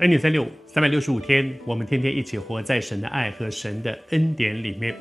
恩典三六五，三百六十五天，我们天天一起活在神的爱和神的恩典里面。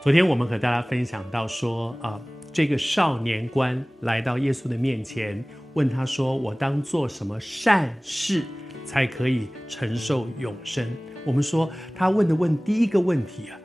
昨天我们和大家分享到说啊，这个少年官来到耶稣的面前，问他说：“我当做什么善事才可以承受永生？”我们说他问的问第一个问题啊，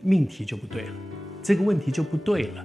命题就不对了，这个问题就不对了。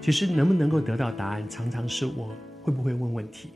其实能不能够得到答案，常常是我会不会问问题。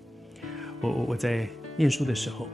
我我我在念书的时候。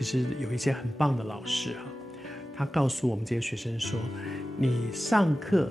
其实有一些很棒的老师哈，他告诉我们这些学生说：“你上课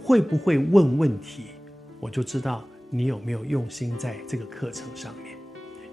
会不会问问题，我就知道你有没有用心在这个课程上面。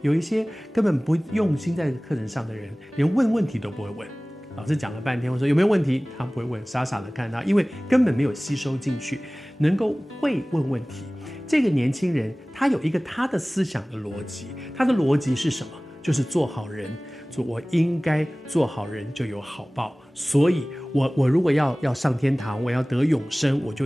有一些根本不用心在课程上的人，连问问题都不会问。老师讲了半天，我说有没有问题，他不会问，傻傻的看他，因为根本没有吸收进去，能够会问问题。这个年轻人他有一个他的思想的逻辑，他的逻辑是什么？就是做好人。”做我应该做好人就有好报，所以我我如果要要上天堂，我要得永生，我就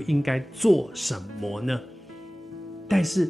应该做什么呢？但是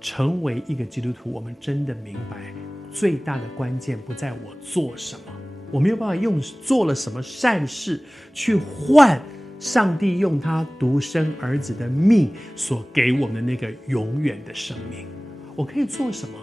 成为一个基督徒，我们真的明白最大的关键不在我做什么，我没有办法用做了什么善事去换上帝用他独生儿子的命所给我们的那个永远的生命。我可以做什么，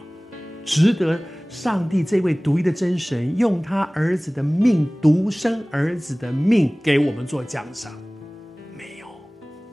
值得？上帝这位独一的真神，用他儿子的命，独生儿子的命给我们做奖赏，没有，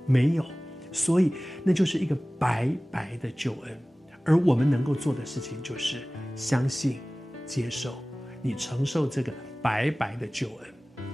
没有，所以那就是一个白白的救恩。而我们能够做的事情，就是相信、接受，你承受这个白白的救恩。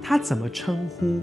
他怎么称呼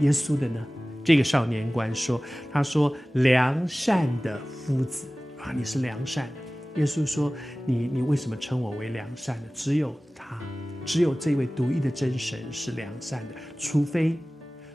耶稣的呢？这个少年官说：“他说良善的夫子啊，你是良善的。”耶稣说：“你你为什么称我为良善的？只有他，只有这位独一的真神是良善的。除非，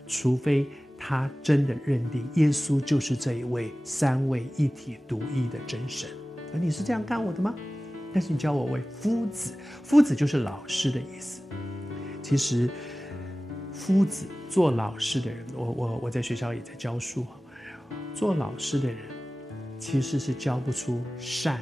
除非他真的认定耶稣就是这一位三位一体独一的真神。而你是这样看我的吗？但是你叫我为夫子，夫子就是老师的意思。其实，夫子做老师的人，我我我在学校也在教书，做老师的人其实是教不出善。”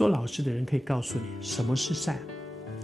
做老师的人可以告诉你什么是善，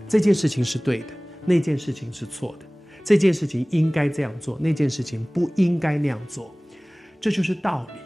这件事情是对的，那件事情是错的，这件事情应该这样做，那件事情不应该那样做，这就是道理。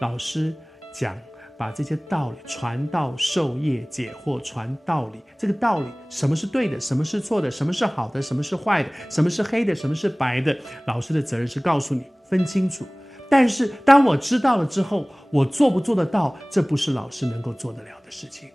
老师讲，把这些道理传道授业解惑，传道理。这个道理，什么是对的，什么是错的，什么是好的，什么是坏的，什么是黑的，什么是白的，老师的责任是告诉你分清楚。但是当我知道了之后，我做不做得到，这不是老师能够做得了的事情。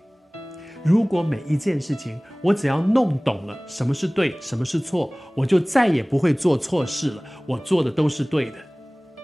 如果每一件事情我只要弄懂了什么是对，什么是错，我就再也不会做错事了。我做的都是对的，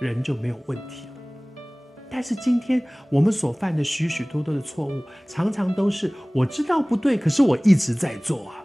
人就没有问题了。但是今天我们所犯的许许多多的错误，常常都是我知道不对，可是我一直在做啊。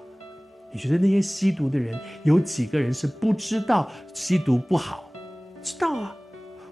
你觉得那些吸毒的人有几个人是不知道吸毒不好？知道啊。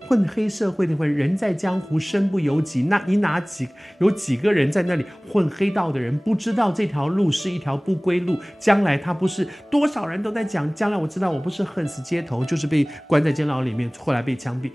混黑社会的会，人在江湖身不由己。那你哪几有几个人在那里混黑道的人，不知道这条路是一条不归路？将来他不是多少人都在讲，将来我知道我不是恨死街头，就是被关在监牢里面，后来被枪毙。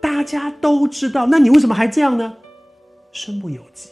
大家都知道，那你为什么还这样呢？身不由己。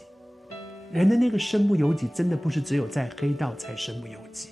人的那个身不由己，真的不是只有在黑道才身不由己。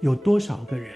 有多少个人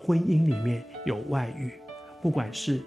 婚姻里面有外遇，不管是。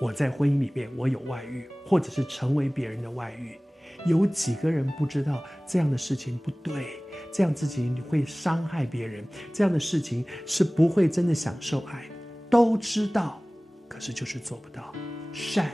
我在婚姻里面，我有外遇，或者是成为别人的外遇，有几个人不知道这样的事情不对？这样自己你会伤害别人，这样的事情是不会真的享受爱，都知道，可是就是做不到。善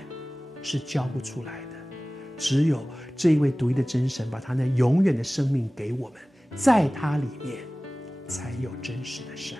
是教不出来的，只有这一位独一的真神把他那永远的生命给我们，在他里面才有真实的善。